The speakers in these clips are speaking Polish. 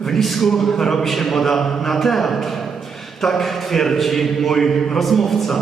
W Lisku robi się moda na teatr. Tak twierdzi mój rozmówca.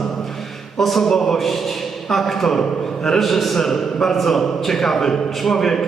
Osobowość, aktor, reżyser, bardzo ciekawy człowiek,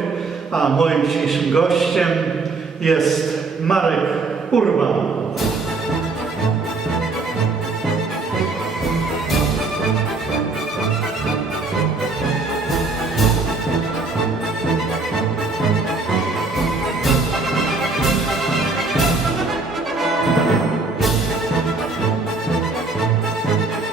a moim dzisiejszym gościem jest Marek Urban.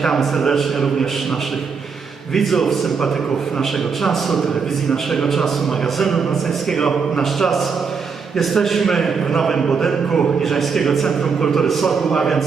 Witamy serdecznie również naszych widzów, sympatyków naszego czasu, telewizji naszego czasu, magazynu naceńskiego Nasz Czas. Jesteśmy w nowym budynku Niżańskiego Centrum Kultury Sokół, a więc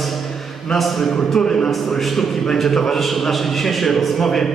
nastrój kultury, nastrój sztuki będzie towarzyszył naszej dzisiejszej rozmowie.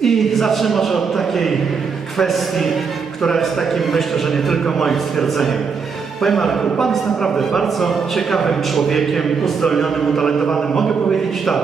I zacznę może od takiej kwestii, która jest takim, myślę, że nie tylko moim stwierdzeniem. Panie Marku, Pan jest naprawdę bardzo ciekawym człowiekiem, uzdolnionym, utalentowanym. Mogę powiedzieć tak,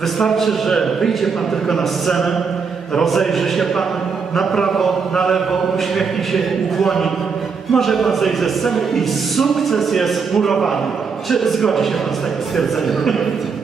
wystarczy, że wyjdzie Pan tylko na scenę, rozejrzy się Pan na prawo, na lewo, uśmiechnie się, ukłoni. Może Pan zejść ze sceny i sukces jest murowany. Czy zgodzi się Pan z takim stwierdzeniem?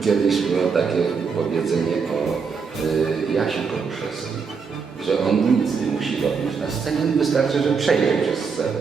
Kiedyś było takie powiedzenie o y, Jasiu Koruszewskim, że on nic nie musi robić na scenie, wystarczy, że przejdzie przez scenę.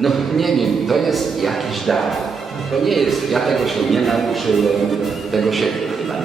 No nie wiem, to jest jakiś dar. To nie jest, ja tego się nie nauczyłem, tego się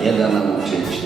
nie da nauczyć.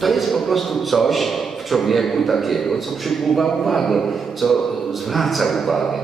To jest po prostu coś w człowieku takiego, co przykuwa uwagę, co zwraca uwagę.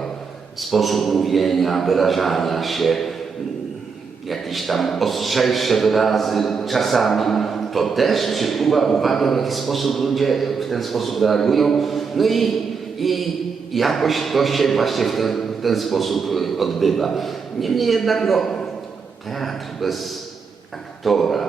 Sposób mówienia, wyrażania się, jakieś tam ostrzejsze wyrazy czasami, to też przykuwa uwagę, w jaki sposób ludzie w ten sposób reagują. No i, i jakoś to się właśnie w ten, w ten sposób y, odbywa. Niemniej jednak no, teatr bez aktora,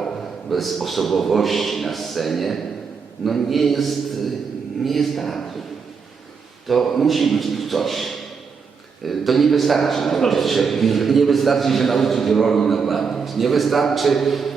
bez osobowości na scenie, no nie jest, nie jest teatrem. To musi być coś. To nie wystarczy nauczyć się, nie wystarczy się nauczyć roli na pamięć. Nie wystarczy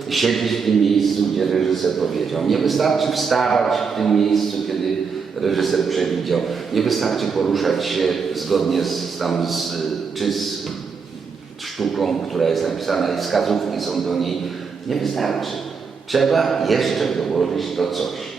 siedzieć w tym miejscu, gdzie reżyser powiedział. Nie wystarczy wstawać w tym miejscu, kiedy reżyser przewidział. Nie wystarczy poruszać się zgodnie z, tam z, czy z sztuką, która jest napisana i wskazówki są do niej. Nie wystarczy. Trzeba jeszcze dołożyć to coś.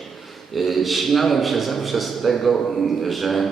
Y, Śmiałem się zawsze z tego, mm, że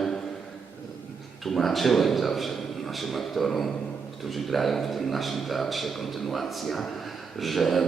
tłumaczyłem zawsze naszym aktorom, którzy grają w tym naszym teatrze kontynuacja, że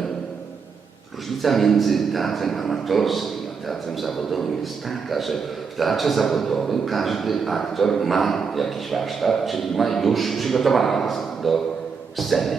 różnica między teatrem amatorskim a teatrem zawodowym jest taka, że w teatrze zawodowym każdy aktor ma jakiś warsztat, czyli ma już przygotowany do sceny.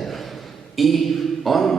I on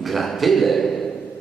gra tyle,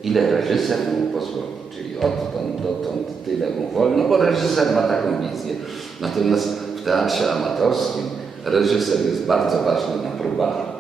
ile reżyser mu pozwoli, czyli odtąd dotąd tyle mu wolno, bo reżyser ma taką wizję. Natomiast w teatrze amatorskim reżyser jest bardzo ważny na próbach.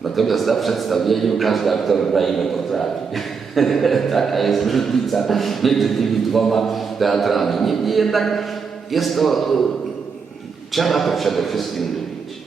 Natomiast na przedstawieniu każdy aktor gra ile potrafi. Taka jest różnica między tymi dwoma teatrami. Niemniej jednak jest to, y, trzeba to przede wszystkim lubić.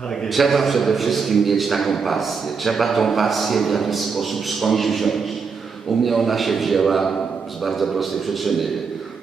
Tak. Trzeba przede wszystkim mieć taką pasję. Trzeba tą pasję w jakiś sposób skądś wziąć. U mnie ona się wzięła z bardzo prostej przyczyny.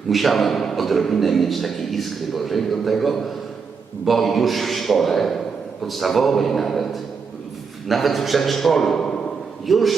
Musiałem odrobinę mieć takiej iskry Bożej do tego, bo już w szkole podstawowej nawet, nawet w przedszkolu, już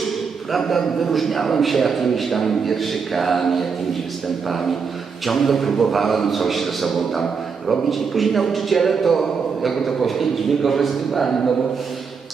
prawda, wyróżniałem się jakimiś tam wierszykami, jakimiś występami. Ciągle próbowałem coś ze sobą tam robić i później nauczyciele to, jakby to powiedzieć, wykorzystywali, no bo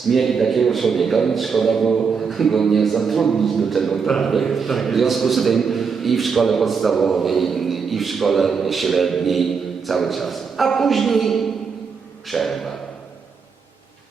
mieli takiego człowieka, więc szkoda było go nie zatrudnić do tego. Tak, tak w związku z tym i w szkole podstawowej, i w szkole średniej cały czas. A później przerwa.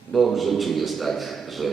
Bo w życiu jest tak, że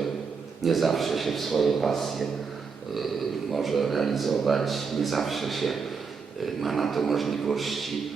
nie zawsze się w swoje pasje y, może realizować, nie zawsze się y, ma na to możliwości.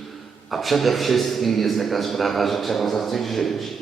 A przede wszystkim jest taka sprawa, że trzeba za coś żyć.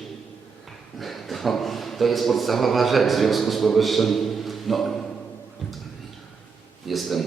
To, to jest podstawowa rzecz. W związku z powyższym, no, jestem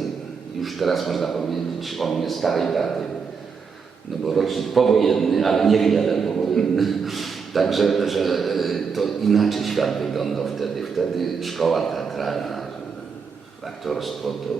już teraz można powiedzieć o mnie starej daty. No bo rocznik powojenny, ale niewiele powojenny. Także że y, to inaczej świat wyglądał wtedy. Wtedy szkoła teatralna, aktorstwo to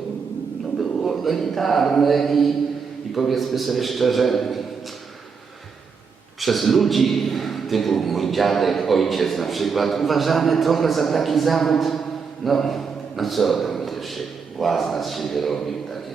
no, było elitarne i, i powiedzmy sobie szczerze, przez ludzi typu mój dziadek, ojciec na przykład, uważany trochę za taki zawód, no, no co tam będziesz się błazna z siebie robił, takie.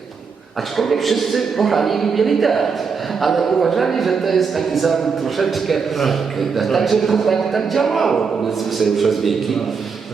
Aczkolwiek wszyscy kochali i lubili teatr, ale uważali, że to jest taki zawód troszeczkę, Tak, tak, także to tak, tak działało, powiedzmy sobie przez wieki,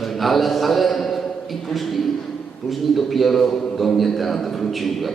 Tak. ale, ale i później, później dopiero do mnie teatr wrócił, jak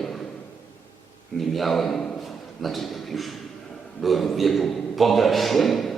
nie miałem, znaczy już byłem w wieku podeszłym,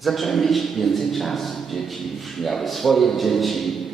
zacząłem mieć więcej czasu. Dzieci już miały swoje dzieci,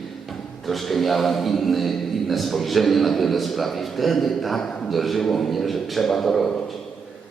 troszkę miałem inny, inne spojrzenie na wiele spraw i wtedy tak uderzyło mnie, że trzeba to robić.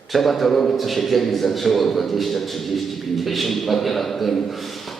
Trzeba to robić, co się kiedyś zaczęło 20, 30, 50 parę lat temu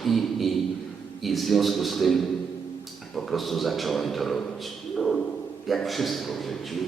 i, i, i w związku z tym po prostu zacząłem to robić. No, jak wszystko w życiu,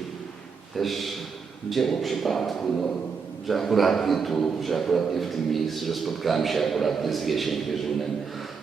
też dzieło przypadku, no, że akuratnie tu, że akuratnie w tym miejscu, że spotkałem się akuratnie z Wiesiem Wierzynem,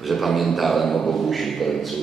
że pamiętałem o Bogusiu Kolcu,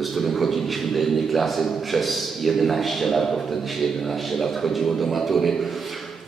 z którym chodziliśmy do jednej klasy przez 11 lat, bo wtedy się 11 lat chodziło do matury,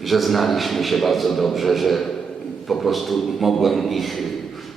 że znaliśmy się bardzo dobrze, że po prostu mogłem ich,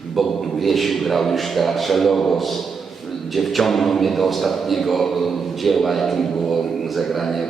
bo Wiesiu grał już Teatrze Logos, gdzie wciągnął mnie do ostatniego dzieła, jakim było zagranie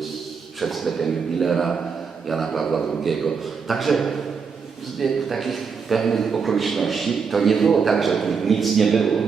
z- przed sklepem jubilera Jana Pawła II. Także zbieg takich pewnych okoliczności, to nie było tak, że tu nic nie było.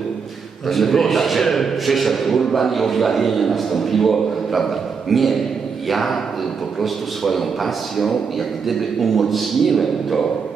To nie było tak, że przyszedł urban i objawienie nastąpiło, prawda? Nie. Ja y, po prostu swoją pasją, jak gdyby umocniłem to,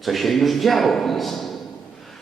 co się już działo blisko.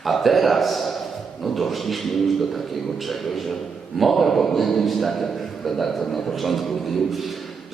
A teraz, no doszliśmy już do takiego czegoś, że mogę powiedzieć, tak jak redaktor na początku mówił,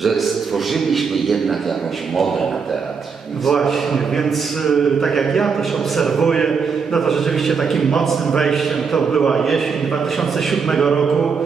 że stworzyliśmy jednak jakąś modę na teatr. Właśnie, więc y, tak jak ja też obserwuję, no to rzeczywiście takim mocnym wejściem to była jesień 2007 roku.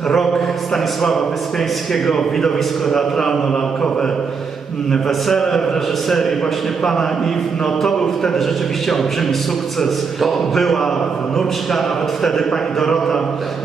Rok Stanisława Wyspiańskiego, widowisko teatralno-lalkowe Wesele w reżyserii właśnie pana Iw. No to był wtedy rzeczywiście olbrzymi sukces. To- Była wnuczka, nawet wtedy pani Dorota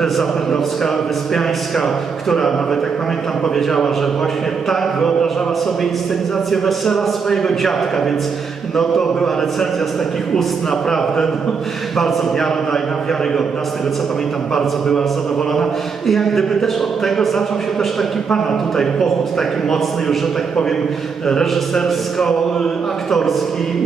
Zapędowska-Wyspiańska, która nawet jak pamiętam powiedziała, że właśnie tak wyobrażała sobie inscenizację wesela swojego dziadka, więc no to była recenzja z takich ust naprawdę no, bardzo miarodajna, wiarygodna. Z tego co pamiętam bardzo była zadowolona. I jak gdyby też od tego zaczął się też taki pana tutaj pochód taki mocny już, że tak powiem reżysersko-aktorski,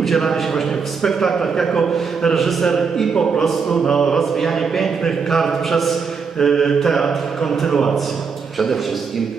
udzielanie się właśnie w spektaklach jako reżyser i po prostu no, rozwijanie pięknych kart przez y, teatr kontynuacji. Przede wszystkim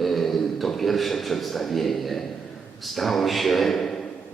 y, to pierwsze przedstawienie stało się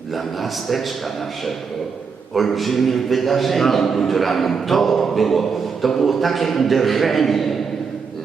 dla miasteczka naszego olbrzymim wydarzeniem No. kulturalnym. To było, to było takie uderzenie,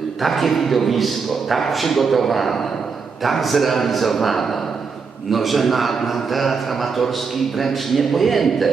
y, takie widowisko, tak przygotowane, tak zrealizowane, no, że na, na teatr amatorski wręcz niepojęte.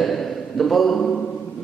No bo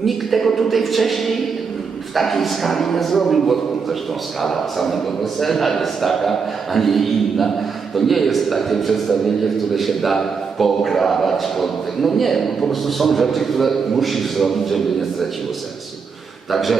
nikt tego tutaj wcześniej w takiej skali nie zrobił, bo zresztą skala samego wesela jest taka, a nie inna. To nie jest takie przedstawienie, które się da pookrawać. Po... No nie, no po prostu są rzeczy, które musisz zrobić, żeby nie straciło sensu. Także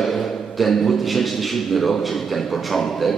ten 2007 rok, czyli ten początek,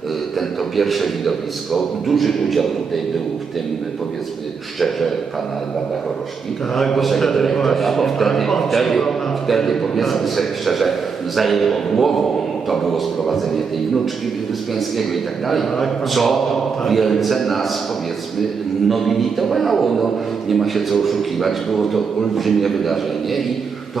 ten, to pierwsze widowisko, duży udział tutaj był w tym, powiedzmy szczerze, pana Edwarda Choroszki, Tak, bo wtedy dyrektora, bo tak, wtedy, on wtedy, trzymał na- wtedy powiedzmy sobie szczerze, za jego głową to było sprowadzenie tej wnuczki Wyspiańskiego i tak dalej, Tak, pan- co tak. wielce nas powiedzmy nobilitowało. No, nie ma się co oszukiwać, było to olbrzymie wydarzenie i to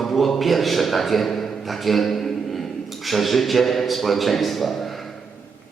było pierwsze takie, takie mm, przeżycie społeczeństwa.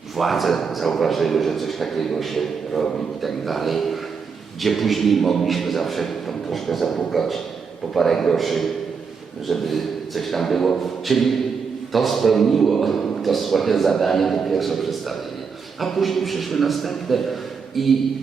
Władze zauważyły, że coś takiego się robi i tak dalej, gdzie później mogliśmy zawsze tam troszkę zapukać po parę groszy, żeby coś tam było. Czyli to spełniło to swoje zadanie, to pierwsze przedstawienie. A później przyszły następne i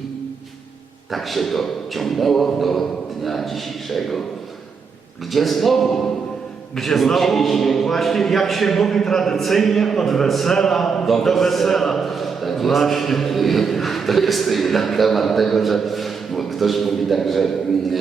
tak się to ciągnęło do dnia dzisiejszego, gdzie znowu Gdzie znowu właśnie, jak się mówi tradycyjnie, od wesela do, Do wesela. wesela. Tak jest. Właśnie. To jest na temat tego, że ktoś mówi tak, że mm, e,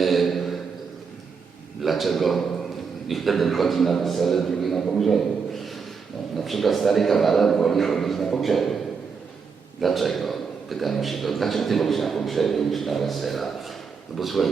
dlaczego jeden chodzi na wesele, drugi na pogrzeby. No, na przykład stary kawaler woli chodzić na pogrzeby. Dlaczego? Pytają się go, dlaczego ty wolisz na pogrzeby niż na wesela? No bo słuchaj,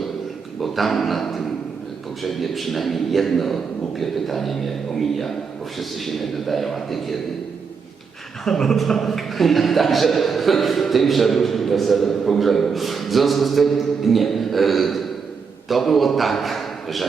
bo tam na tym pogrzebie przynajmniej jedno głupie pytanie mnie omija, bo wszyscy się nie dodają, a ty kiedy? No tak. Także tym się różni wesele pogrzebu. W związku z tym nie. E, To było tak, że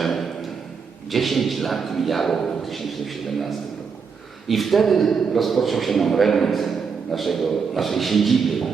10 lat mijało w 2017 roku. I wtedy rozpoczął się nam remont naszego, naszej siedziby.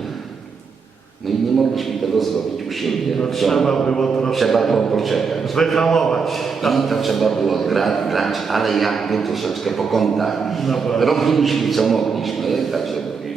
Mogliśmy tego zrobić u siebie. No, trzeba było troszkę Trzeba było poczekać. wyhamować. Tak. I to trzeba było grać, grać, ale jakby troszeczkę po kątach. No. Robiliśmy co mogliśmy, także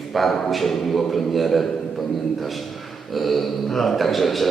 w parku się robiło premierę, pamiętasz. Yy, Tak. Także, że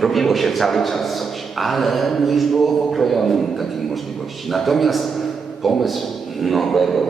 robiło się cały czas coś, ale no już było w okrojonym takiej możliwości. Natomiast pomysł nowego,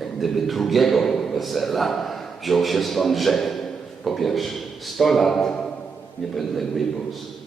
jak gdyby drugiego wesela wziął się stąd, że po pierwsze 100 lat niepodległej Polski.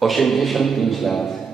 85 lat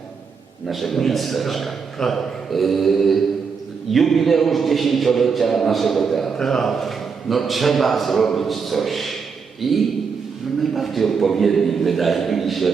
naszego miasteczka. Tak. Yy, jubileusz dziesięciolecia naszego teatru. Teatr. No trzeba zrobić coś. I no, najbardziej odpowiednim wydaje mi się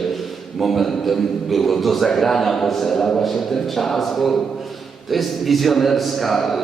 momentem było do zagrania wesela właśnie ten czas, bo to jest wizjonerska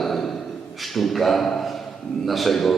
y, sztuka naszego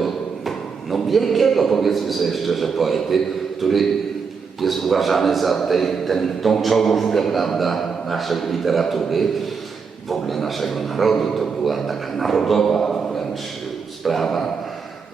no, wielkiego, powiedzmy sobie szczerze, poety, który jest uważany za tej, ten, tą czołówkę, prawda, naszej literatury, w ogóle naszego narodu. To była taka narodowa wręcz sprawa.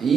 I,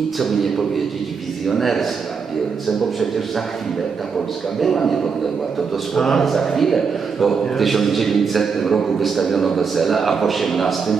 I co by nie powiedzieć, wizjonerska wielce, bo przecież za chwilę ta Polska była niepodległa. To dosłownie Tak. za chwilę, bo w Jest. 1900 roku wystawiono wesele, a w 18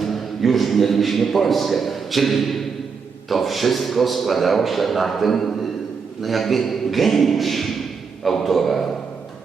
już mieliśmy Polskę. Czyli to wszystko składało się na ten, no jakby geniusz autora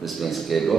Wyspiańskiego,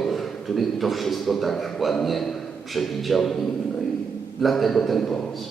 który to wszystko tak ładnie przewidział i, no i dlatego ten pomysł.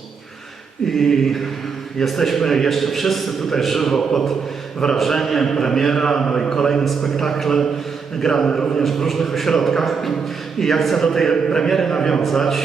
I jesteśmy jeszcze wszyscy tutaj żywo pod wrażeniem premiera, no i kolejne spektakle grane również w różnych ośrodkach. I ja chcę do tej premiery nawiązać.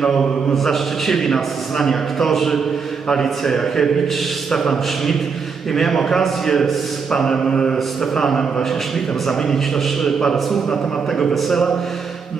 No, zaszczycili nas znani aktorzy Alicja Jakiewicz, Stefan Schmidt i miałem okazję z panem e, Stefanem właśnie Schmidtem zamienić też parę słów na temat tego wesela.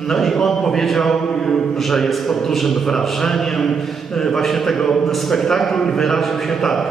No i on powiedział, y, że jest pod dużym wrażeniem właśnie tego spektaklu i wyraził się tak,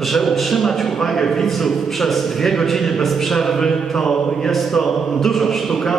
że utrzymać uwagę widzów przez dwie godziny bez przerwy to jest to duża sztuka,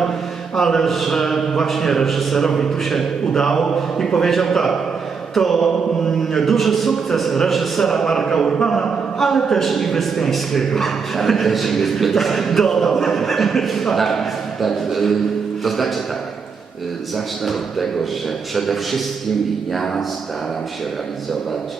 ale że właśnie reżyserowi tu się udało i powiedział tak, to mm, duży sukces reżysera Marka Urbana, ale też i Wyspiańskiego. Ale też jest Dodał. Tak, tak, y, to znaczy tak. y, Zacznę od tego, że przede wszystkim ja staram się realizować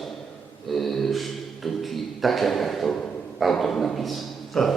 y, sztuki tak, jak to autor napisał. Tak.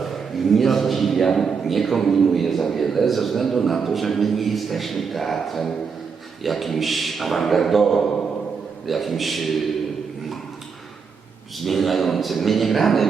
Nie Tak. zdziwiam, nie kombinuję za wiele, ze względu na to, że my nie jesteśmy teatrem jakimś awangardowym, jakimś y, zmieniającym. My nie gramy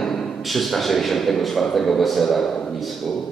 364 wesela w Gdańsku,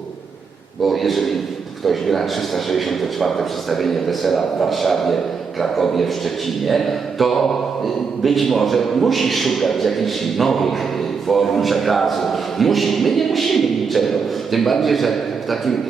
bo jeżeli ktoś gra 364 przedstawienie wesela w Warszawie, Krakowie, w Szczecinie, to y, być może musi szukać jakichś nowych y, form przekazu. Musi, my nie musimy niczego. Tym bardziej, że w takim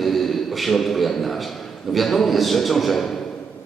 ośrodku jak nasz, no wiadomo jest rzeczą, że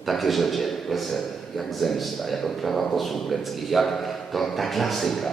takie rzeczy wesele, jak zemsta, jak odprawa posłów greckich, jak to ta klasyka,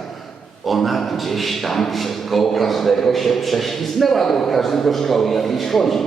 ona gdzieś tam przed koło każdego się prześliznęła, bo każdy do szkoły jakiejś chodzi,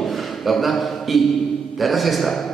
prawda? I teraz jest tak,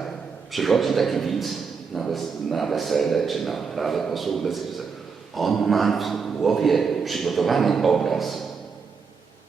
Przychodzi taki widz na, wes na wesele czy na odprawę posłów wesele. On ma w głowie przygotowany obraz,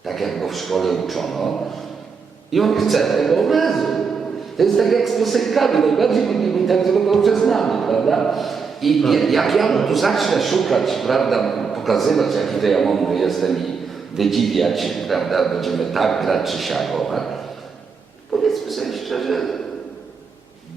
tak jak go w szkole uczono, i on chce tego obrazu. To jest tak jak z piosenkami, najbardziej lubimy tak zrobią przez nami, prawda? I je- jak ja mu tu zacznę szukać, prawda, pokazywać, jaki to ja mądry jestem i wydziwiać, prawda, będziemy tak grać czy siak, owak, powiedzmy sobie szczerze,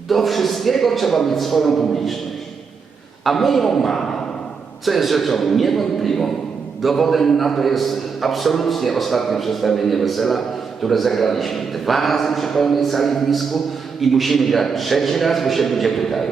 do wszystkiego trzeba mieć swoją publiczność. A my ją mamy, co jest rzeczą niewątpliwą. Dowodem na to jest absolutnie ostatnie przedstawienie Wesela, które zagraliśmy dwa razy przy pełnej sali w Misku i musimy grać trzeci raz, bo się ludzie pytają.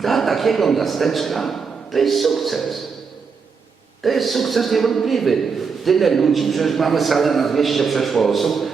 Dla takiego miasteczka to jest sukces. To jest sukces niewątpliwy. Tyle ludzi, przecież mamy salę na 200 przeszło osób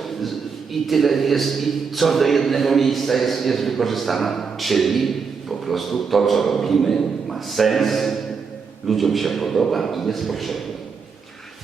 i tyle jest, i co do jednego miejsca jest, jest wykorzystane. Czyli po prostu to, co robimy, ma sens, ludziom się podoba i jest potrzebne.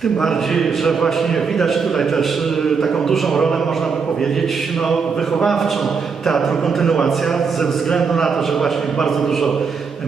Tym bardziej, że właśnie widać tutaj też y, taką dużą rolę, można by powiedzieć, no, wychowawczą teatru kontynuacja, ze względu na to, że właśnie bardzo dużo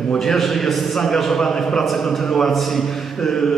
młodzieży jest zaangażowanych w pracę kontynuacji,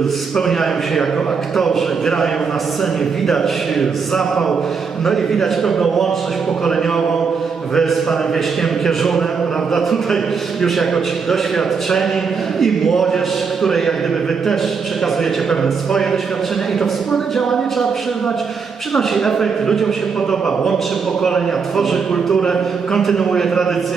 y, spełniają się jako aktorzy, grają na scenie, widać y, zapał, no i widać pewną łączność pokoleniową. Wy z panem Wieśniem Kierzunem, prawda, tutaj już jako ci doświadczeni i młodzież, której jak gdyby wy też przekazujecie pewne swoje doświadczenia i to wspólne działanie trzeba przyznać, przynosi efekt, ludziom się podoba, łączy pokolenia, tworzy kulturę, kontynuuje tradycję,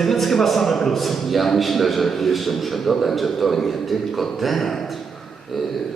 więc chyba same plusy. Ja myślę, że jeszcze muszę dodać, że to nie tylko teatr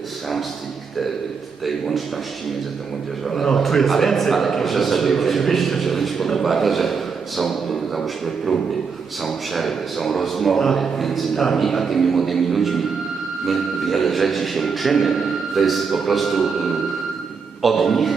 y, sam styk te, tej łączności między tą młodzieżą, ale, No, tu jest ale, więcej ale proszę sobie oczywiście. wziąć pod uwagę, że są załóżmy próby, są przerwy, są rozmowy Tak, między tak. nami a tymi młodymi ludźmi. My wiele rzeczy się uczymy, to jest po prostu y, od nich,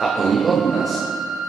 a oni od nas.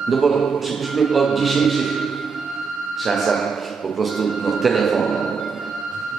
No bo przypuśćmy od dzisiejszych czasach po prostu no, telefonem.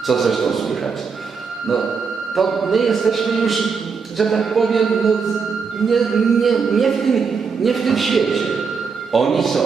Co zresztą słychać? No to my jesteśmy już, że tak powiem, no, nie, nie, nie, w tym, nie w tym świecie. Oni są,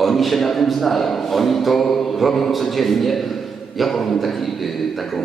oni się na tym znają, oni to robią codziennie. Ja powiem taki, y, taką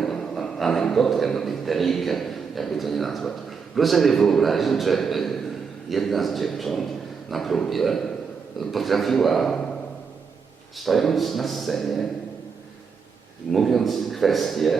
anegdotkę, no dykteryjkę, jakby to nie nazwać. Proszę sobie wyobrazić, że y, jedna z dziewcząt na próbie y, potrafiła, stojąc na scenie, mówiąc kwestię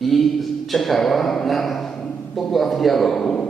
i czekała na, bo była w dialogu,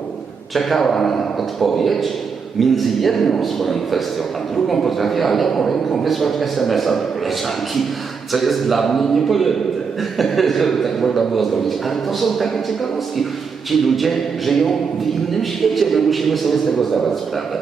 czekała na odpowiedź między jedną swoją kwestią, a drugą potrafiła lewą ręką wysłać SMS-a do koleżanki, co jest dla mnie niepojęte, żeby tak można było zrobić. Ale to są takie ciekawostki. Ci ludzie żyją w innym świecie, my musimy sobie z tego zdawać sprawę.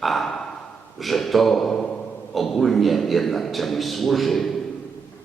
A że to ogólnie jednak czemuś służy,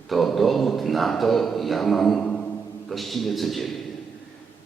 to dowód na to ja mam właściwie codziennie.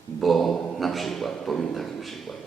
Bo na przykład, powiem taki przykład,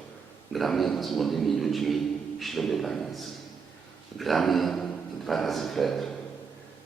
gramy z młodymi ludźmi śluby panieńskie. Gramy dwa razy Fred,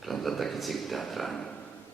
prawda, taki cykl teatralny.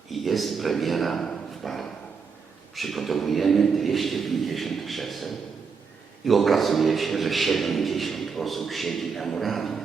I jest premiera w parku. Przygotowujemy 250 krzeseł i okazuje się, że 70 osób siedzi na murawie.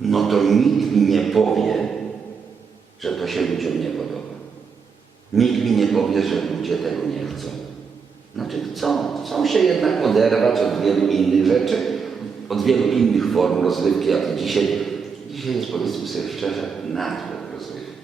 No to nikt mi nie powie, że to się ludziom nie podoba. Nikt mi nie powie, że ludzie tego nie chcą. Znaczy chcą, chcą się jednak oderwać od wielu innych rzeczy, od wielu innych form rozrywki, jakie dzisiaj, dzisiaj jest powiedzmy sobie szczerze, nadmiar rozrywki.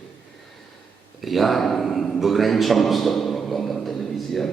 Ja w ograniczonym stopniu oglądam telewizję,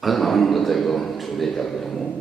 ale mam do tego człowieka w domu.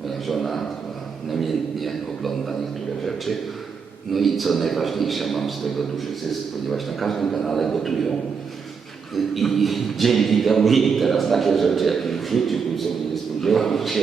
Moja żona, która namiętnie ogląda niektóre rzeczy. No i co najważniejsze, mam z tego duży zysk, ponieważ na każdym kanale gotują. I, dzięki temu jej teraz takie rzeczy, jakie w życiu bym sobie nie spodziewał się,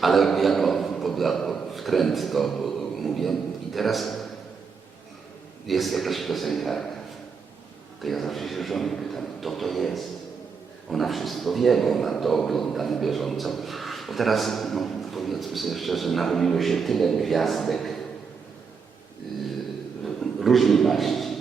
ale jako trend to mówię. I teraz jest jakaś piosenkarka. To ja zawsze się żony pytam, kto to jest? Ona wszystko wie, bo ona to ogląda na bieżąco. Bo teraz, no, powiedzmy sobie szczerze, narobiło się tyle gwiazdek yy, różnych maści.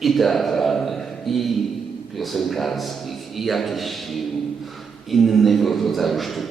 I teatralnych, i piosenkarskich, i jakichś yy, innego rodzaju sztuk,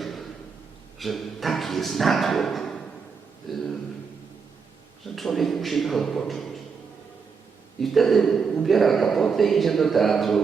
że taki jest natłok, yy, że człowiek musi trochę odpocząć. I wtedy ubiera kapotę i idzie do teatru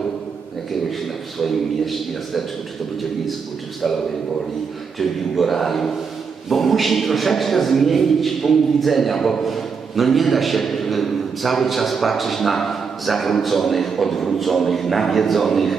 jakiegoś w swoim mieś, miasteczku, czy to będzie w Mińsku, czy w Stalowej Woli, czy w Biłgoraju, bo musi troszeczkę zmienić punkt widzenia, bo no nie da się y, cały czas patrzeć na zawróconych, odwróconych, nawiedzonych,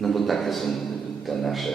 no bo takie są te nasze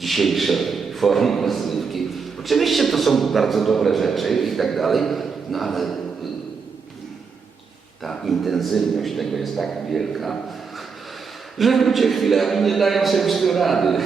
dzisiejsze formy rozrywki. Oczywiście to są bardzo dobre rzeczy i tak dalej, no ale y, ta intensywność tego jest tak wielka, że ludzie chwilami nie dają sobie z tym rady.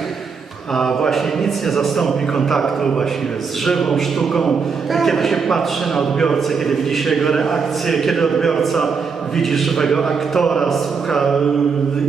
A właśnie nic nie zastąpi kontaktu właśnie z żywą sztuką, Tak. kiedy się patrzy na odbiorcę, kiedy widzi się jego reakcję, kiedy odbiorca widzi żywego aktora, słucha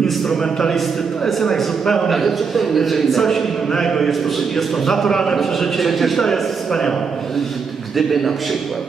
y, instrumentalisty, to jest jednak zupełnie zupełnie coś innego, jest to, jest to naturalne przeżycie Przecież- i to jest wspaniałe. Gdyby na przykład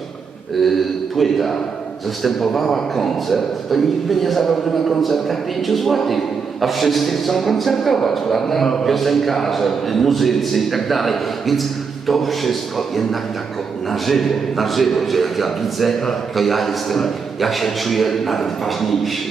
y, płyta zastępowała koncert, to nikt by nie zarobił na koncertach 5 złotych, a wszyscy chcą koncertować, prawda? No. Piosenkarze, muzycy i tak dalej. Więc to wszystko jednak tak na żywo, na żywo, że jak ja widzę, Tak. to ja jestem, ja się czuję nawet ważniejszy.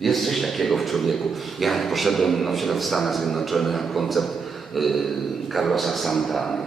Jest coś takiego w człowieku. Ja jak poszedłem na przykład w Stanach Zjednoczonych na koncert y, Carlosa Santany,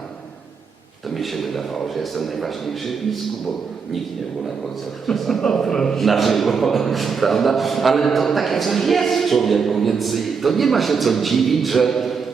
to mi się wydawało, że jestem najważniejszy w Pisku, bo nikt nie był na koncercie No, na żywo, prawda? Ale to takie coś jest w człowieku, więc to nie ma się co dziwić, że,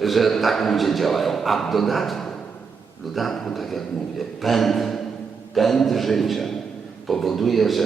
że tak ludzie działają. A w dodatku, w dodatku, tak jak mówię, pęd, pęd życia powoduje, że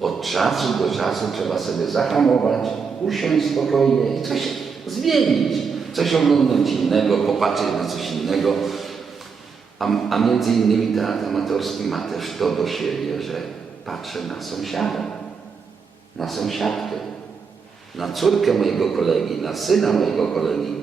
od czasu do czasu trzeba sobie zahamować, usiąść spokojnie i coś zmienić, coś oglądać innego, popatrzeć na coś innego. A, a między innymi teatr amatorski ma też to do siebie, że patrzę na sąsiada, na sąsiadkę, na córkę mojego kolegi, na syna mojego kolegi.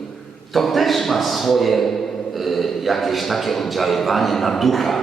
To też ma swoje y, jakieś takie oddziaływanie na ducha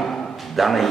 danej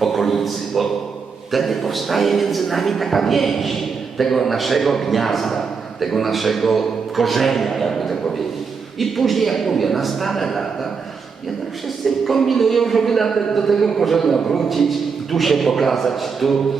okolicy, bo wtedy powstaje między nami taka więź tego naszego gniazda, tego naszego korzenia, jakby to powiedzieć. I później, jak mówię, na stare lata, jednak wszyscy kombinują, żeby na te, do tego korzenia wrócić, tu się pokazać, tu.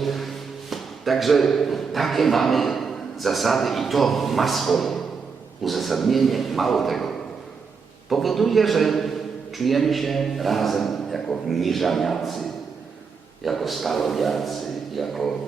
Także takie mamy zasady i to ma swoje uzasadnienie. Mało tego, powoduje, że czujemy się razem jako niżaniacy, jako stalowiacy, jako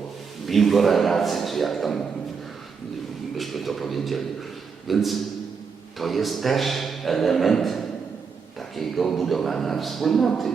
biłgorajacy, czy jak tam byśmy to powiedzieli. Więc to jest też element takiego budowania wspólnoty.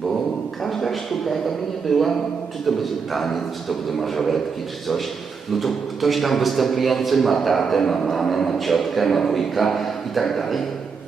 Bo każda sztuka, jakby nie była, czy to będzie taniec, czy to będą mażoretki, czy coś, no to ktoś tam występujący ma tatę, ma mamę, ma ciotkę, ma wujka i tak dalej.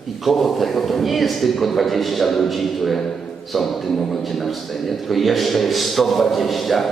I koło tego to nie jest tylko 20 ludzi, które są w tym momencie na scenie, tylko jeszcze jest 120,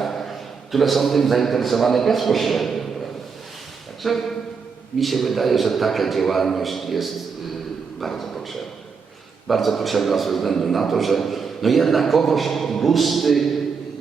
które są tym zainteresowane bezpośrednio. Także mi się wydaje, że taka działalność jest y, bardzo potrzebna. Bardzo potrzebna ze względu na to, że no jednakowoż gusty,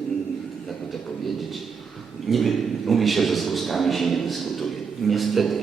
mm, jakby to powiedzieć, niby mówi się, że z gustami się nie dyskutuje. Niestety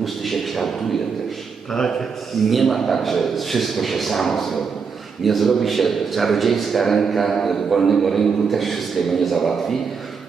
gusty się kształtuje też. Tak jest. Nie ma tak, że wszystko się samo zrobi. Nie zrobi się czarodziejska ręka wolnego rynku, też wszystkiego nie załatwi.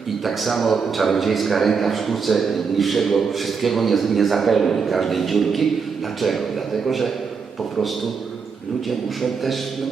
I tak samo czarodziejska ręka w sztuce niższego wszystkiego nie, nie zapełni każdej dziurki. Dlaczego? Dlatego, że po prostu ludzie muszą też no,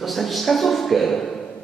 dostać wskazówkę.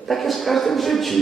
Tak jest w każdym życiu.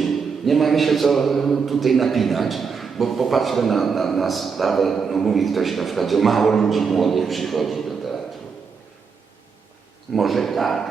Nie mamy się co tutaj napinać, bo popatrzmy na, na, na sprawę, no mówi ktoś na przykład, że mało ludzi młodych przychodzi do teatru. Może tak,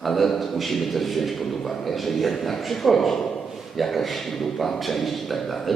ale musimy też wziąć pod uwagę, że jednak przychodzi jakaś grupa, część i tak dalej.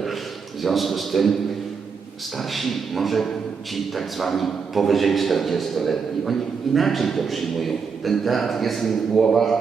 W związku z tym starsi, może ci tak zwani powyżej 40-letni, oni inaczej to przyjmują. Ten teatr jest im w głowach,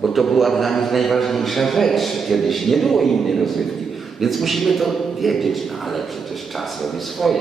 bo to była dla nich najważniejsza rzecz. Kiedyś nie było innej rozrywki, więc musimy to wiedzieć, no ale przecież czas robi swoje.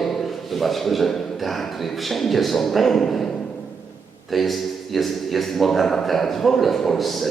Zobaczmy, że teatry wszędzie są pełne. To jest, jest, jest moda na teatr w ogóle w Polsce.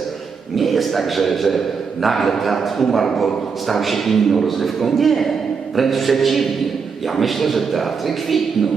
Nie jest tak, że, że nagle teatr umarł, bo stał się inną rozrywką. Nie, wręcz przeciwnie. Ja myślę, że teatry kwitną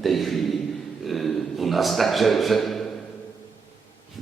w tej chwili yy, u nas, także że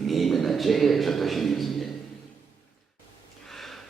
miejmy nadzieję, że to się nie zmieni.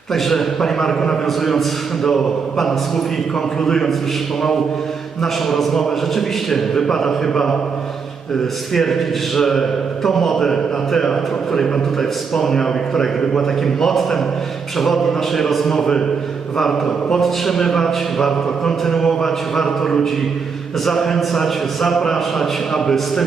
Także Panie Marku, nawiązując do Pana słów i konkludując już pomału naszą rozmowę, rzeczywiście wypada chyba y, stwierdzić, że tą modę na teatr, o której Pan tutaj wspomniał i która gdyby była takim mottem przewodnim naszej rozmowy, warto podtrzymywać, warto kontynuować, warto ludzi zachęcać, zapraszać, aby z tym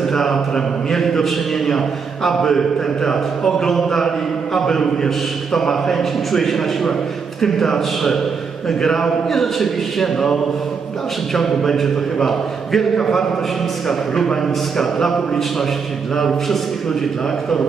teatrem mieli do czynienia, aby ten teatr oglądali, aby również kto ma chęć i czuje się na siłach w tym teatrze grał i rzeczywiście no, w dalszym ciągu będzie to chyba wielka wartość niska, chluba niska dla publiczności, dla wszystkich ludzi, dla aktorów,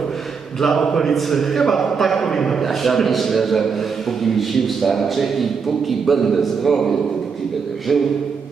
dla okolicy. Chyba tak powinno być. Ja myślę, że póki mi sił starczy i póki będę zdrowy, póki będę żył,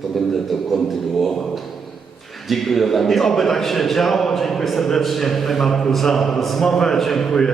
to będę to kontynuował. Dziękuję Wam. I oby tak się działo. Dziękuję serdecznie Marku za rozmowę. Dziękuję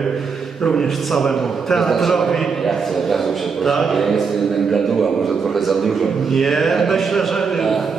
również całemu teatrowi. Ja chcę od razu przeprosić, Tak. ja jestem może trochę za dużo. Nie, myślę, że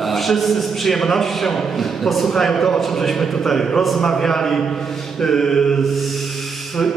A, a. wszyscy z przyjemnością posłuchają to, o czym żeśmy tutaj rozmawiali yy,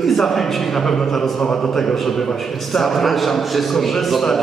i zachęci ich na pewno ta rozmowa do tego, żeby właśnie z Zapraszam wszystkich korzystać.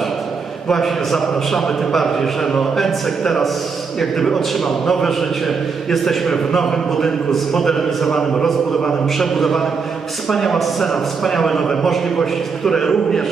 Właśnie zapraszamy, tym bardziej, że no Encek teraz jak gdyby otrzymał nowe życie. Jesteśmy w nowym budynku, zmodernizowanym, rozbudowanym, przebudowanym. Wspaniała scena, wspaniałe nowe możliwości, które również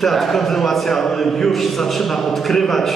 teatr kontynuacja y, już zaczyna odkrywać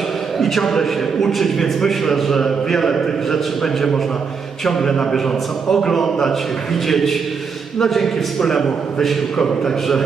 i ciągle się uczyć, więc myślę, że wiele tych rzeczy będzie można ciągle na bieżąco oglądać, widzieć. No dzięki wspólnemu wysiłkowi. Także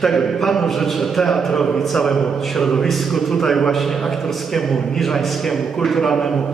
tego Panu życzę, teatrowi, całemu środowisku tutaj właśnie aktorskiemu, niżańskiemu, kulturalnemu,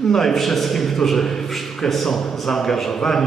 no i wszystkim, którzy w sztukę są zaangażowani.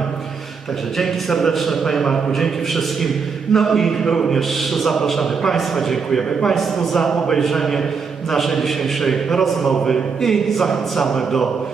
Także dzięki serdeczne Panie Marku, dzięki wszystkim. No i również zapraszamy Państwa, dziękujemy Państwu za obejrzenie naszej dzisiejszej rozmowy i zachęcamy do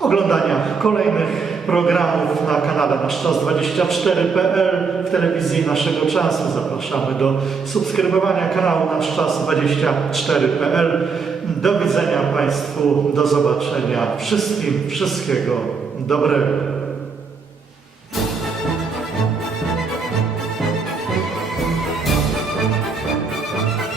oglądania kolejnych programów na kanale Nasz Czas 24.pl w telewizji naszego czasu. Zapraszamy do subskrybowania kanału Nasz Czas 24.pl. Do widzenia Państwu, do zobaczenia. Wszystkim wszystkiego dobrego.